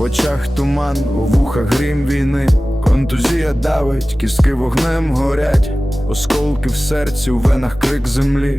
в очах туман, у вухах грім війни, контузія давить, кістки вогнем горять, осколки в серці, у венах крик землі.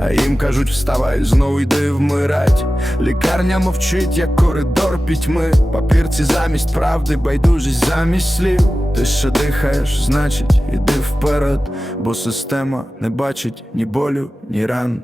А їм кажуть, вставай, знову йди вмирать. Лікарня мовчить, як коридор пітьми. Папірці замість правди, байдужість замість слів. Ти ще дихаєш, значить, іди вперед, бо система не бачить ні болю, ні ран.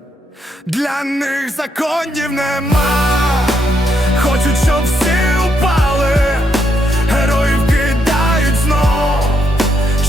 Для них законів нема.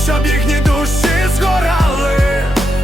Щоб їхні душі згорали.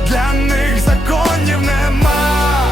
Для них законів нема.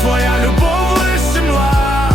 Твоя любов лише мла,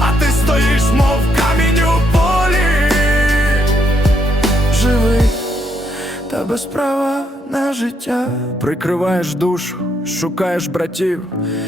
а ти стоїш, мов камінь у полі. Живий та без права на життя. Прикриваєш душу, шукаєш братів,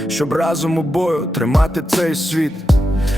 щоб разом у бою тримати цей світ.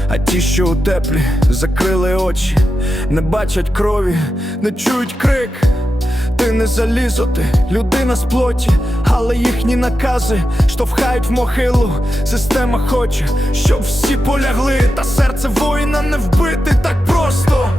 А ті, що у теплі, закрили очі, не бачать крові, не чують крик. Ти не залізо, ти людина з плоті, але їхні накази штовхають в могилу. Система хоче, щоб всі полягли, та серце воїна не вбити так просто.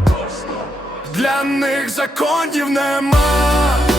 Для них законів нема.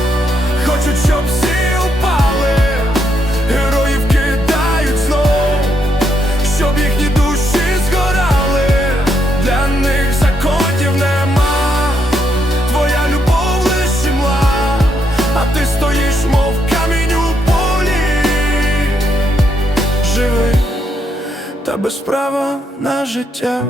Та без права на життя.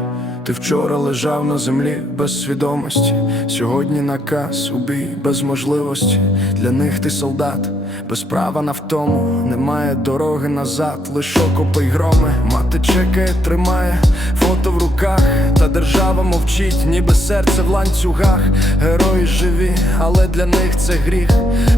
Ти вчора лежав на землі без свідомості. Сьогодні наказ убій без можливості. Для них ти солдат, без права на втому. Немає дороги назад, лиш окопи й громи. Мати чекає, тримає фото в руках. Та держава мовчить, ніби серце в ланцюгах. Герої живі, але для них це гріх.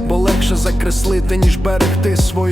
Бо легше закреслити, ніж берегти своїх.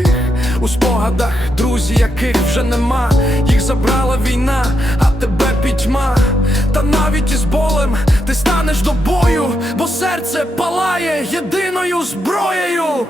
Спогадах друзі, яких вже нема. Їх забрала війна, а тебе пітьма. Та навіть із болем ти станеш до бою, бо серце палає єдиною зброєю.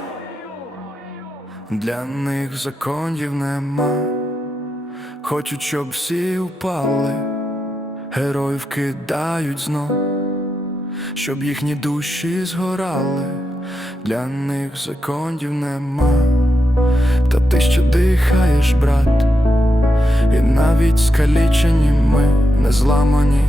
Для них законів нема. Хочуть, щоб всі упали, героїв кидають знов, щоб їхні душі згорали. Для них законів нема. Та ти що дихаєш, брат, і навіть скалічені ми не зламані,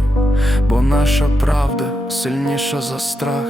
бо наша правда сильніша за страх.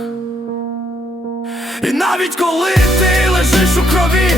І навіть коли ти лежиш у крові,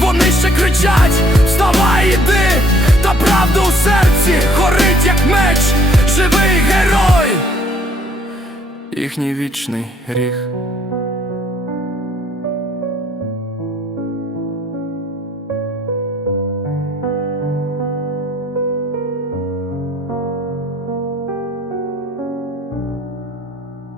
вони ще кричать: Вставай, іди, та правда у серці горить, як меч, живий герой, їхній вічний гріх.